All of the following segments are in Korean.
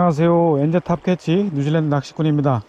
안녕하세요. 엔제탑 캐치 뉴질랜드 낚시꾼입니다.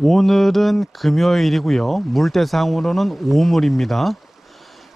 오늘은 금요일이고요. 물대상으로는 오물입니다.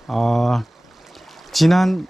아, 지난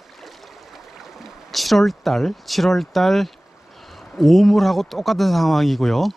7월달, 7월달 오물하고 똑같은 상황이고요.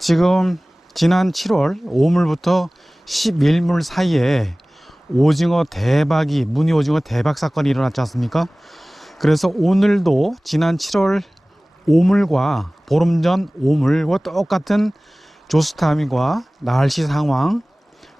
지금 지난 7월 오물부터 11물 사이에 오징어 대박이, 무늬 오징어 대박 사건이 일어났지 않습니까? 그래서 오늘도 지난 7월 오물과 보름 전 오물과 똑같은 조스타임과 날씨 상황,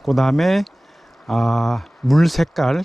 그 다음에 아, 물 색깔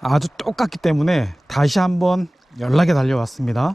아주 똑같기 때문에 다시 한번 연락이 달려왔습니다.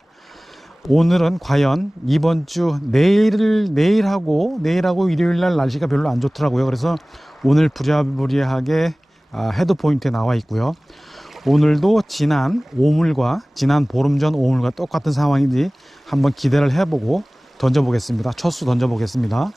오늘은 과연 이번 주 내일 내일하고 내일하고 일요일 날 날씨가 별로 안 좋더라고요. 그래서 오늘 부랴부랴하게 아, 헤드 포인트에 나와 있고요. 오늘도 지난 오물과 지난 보름 전 오물과 똑같은 상황인지 한번 기대를 해보고 던져보겠습니다. 첫수 던져보겠습니다.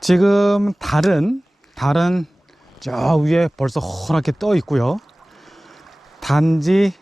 지금 달은 달은 저 위에 벌써 허옇게 떠 있고요. 단지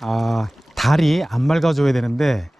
아, 달이 안 맑아져야 되는데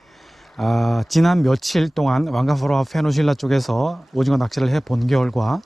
아, 지난 며칠 동안 왕가포로와 페노실라 쪽에서 오징어 낚시를 해 본 결과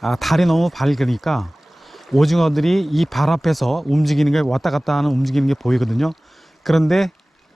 아, 달이 너무 밝으니까 오징어들이 이 발 앞에서 움직이는 게 왔다 갔다 하는 움직이는 게 보이거든요. 그런데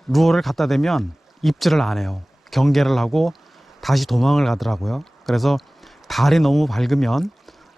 루어를 갖다 대면 입질을 안 해요. 경계를 하고 다시 도망을 가더라고요. 그래서 달이 너무 밝으면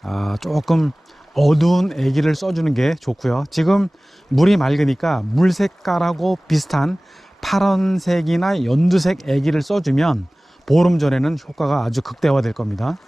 아, 조금 어두운 애기를 써주는 게 좋고요. 지금 물이 맑으니까 물 색깔하고 비슷한 파란색이나 연두색 애기를 써주면 보름 전에는 효과가 아주 극대화될 겁니다.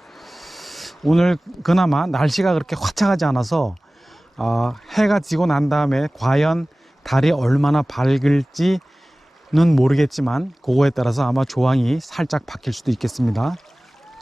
오늘 그나마 날씨가 그렇게 화창하지 않아서 아, 해가 지고 난 다음에 과연 달이 얼마나 밝을지는 모르겠지만 그거에 따라서 아마 조항이 살짝 바뀔 수도 있겠습니다.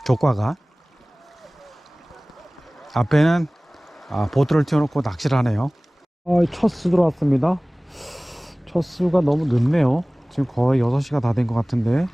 조과가 앞에는 아, 보트를 띄워놓고 낚시를 하네요. 어, 첫 수 들어왔습니다. 첫 수가 너무 늦네요. 지금 거의 6시가 다 된 것 같은데.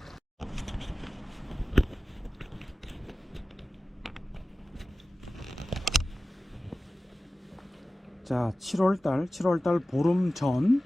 자, 7월달, 7월달 보름 전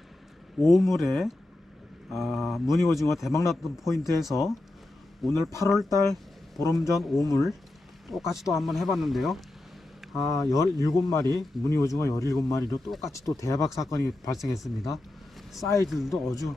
오물에 아, 무늬 오징어 대박 났던 포인트에서 오늘 8월달 보름 전 오물 똑같이 또 한번 해봤는데요. 아, 17마리, 무늬 오징어 17마리로 똑같이 또 대박 사건이 발생했습니다. 사이즈도 아주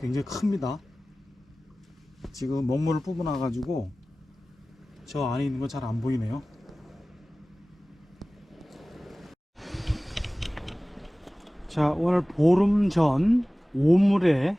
굉장히 큽니다. 지금 먹물을 뽑아놔 가지고 저 안에 있는 거 잘 안 보이네요. 자, 오늘 보름 전 오물에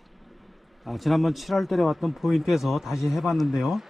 아, 지난번 7월 달에 왔던 포인트에서 다시 해봤는데요.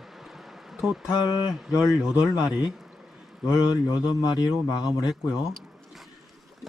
토탈 18마리, 18마리로 마감을 했고요.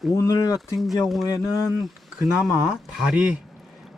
오늘 같은 경우에는 그나마 달이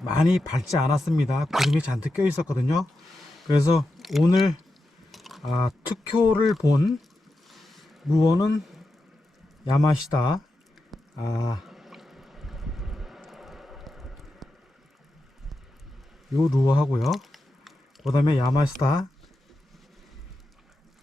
많이 밝지 않았습니다. 구름이 잔뜩 껴 있었거든요. 그래서 오늘 아, 투표를 본 무어는 야마시다. 아, 요 루어 하고요. 그 다음에 야마시다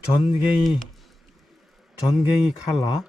전갱이 전갱이 칼라